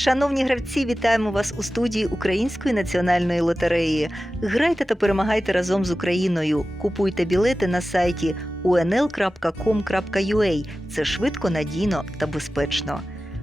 Шановні гравці, вітаємо вас у студії Української національної лотереї. Грайте та перемагайте разом з Україною. Купуйте білети на сайті unl.com.ua. Це швидко, надійно та безпечно.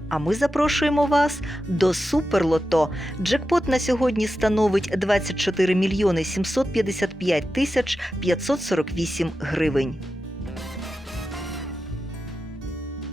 А ми запрошуємо вас до Суперлото. Джекпот на сьогодні становить 24 мільйони 755 тисяч 548 гривень.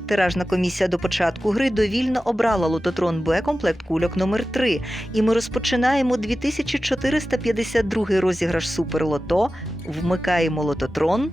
Тиражна комісія до початку гри довільно обрала лототрон Б комплект кульок номер 3 І ми розпочинаємо 2452 розіграш Суперлото. Вмикаємо лототрон.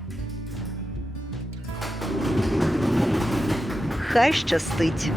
Хай щастить!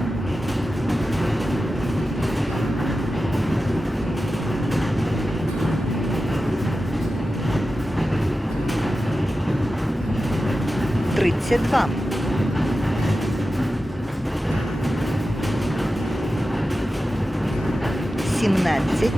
Тридцять два. Сімнадцять.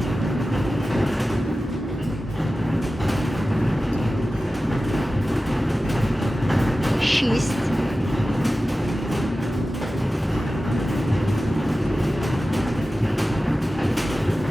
Шість.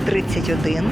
Тридцять один.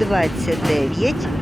Двадцять дев'ять.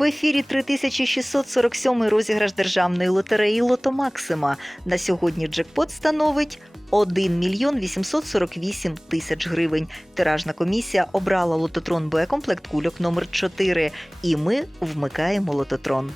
В ефірі 3647 розіграш державної лотереї Лото Максима. На сьогодні джекпот становить 1 мільйон 848 тисяч гривень. Тиражна комісія обрала лототрон Б комплект кульок номер 4 І ми вмикаємо лототрон.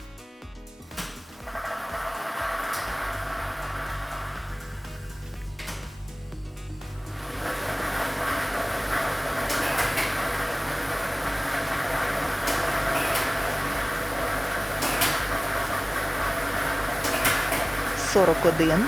Сорок один.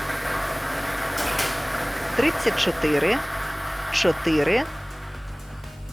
34, 4,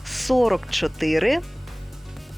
44,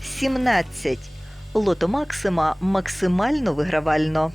17. Лото Максима максимально вигравально.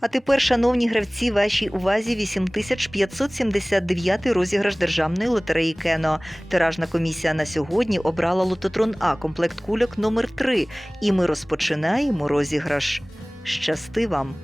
А тепер, шановні гравці, вашій увазі 8579 розіграш державної лотереї Кено. Тиражна комісія на сьогодні обрала лототрон А комплект кульок номер 3 І ми розпочинаємо розіграш. Щасти вам!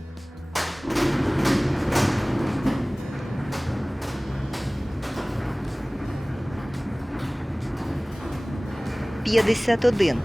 П'ятдесят один.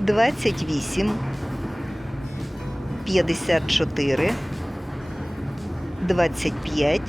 Двадцять вісім. 54, 25,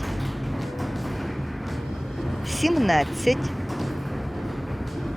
17,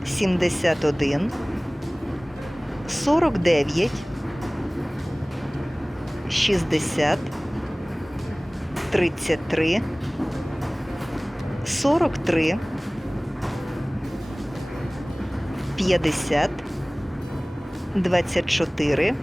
71, 49, 60, 33, 43, 50, 24,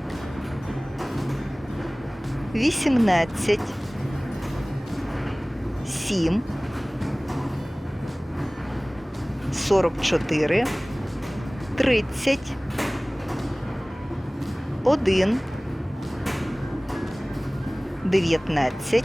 18, 7, 44, 30, 1, 19,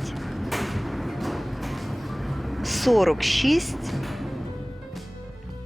46,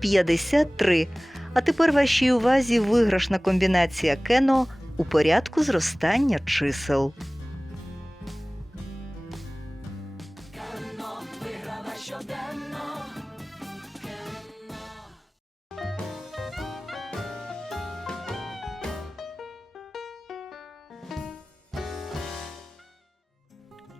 53. А тепер вашій увазі виграшна комбінація кено у порядку зростання чисел.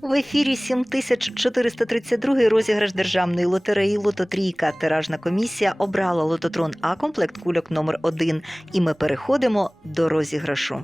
В ефірі 7432 розіграш державної лотереї Лототрійка. Тиражна комісія обрала лототрон А комплект кульок номер 1 І ми переходимо до розіграшу.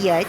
П'ять,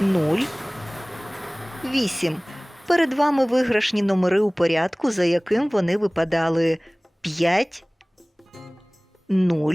0, 8. Перед вами виграшні номери у порядку, за яким вони випадали 5, 0,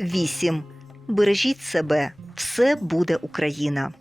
8. Бережіть себе. Все буде Україна.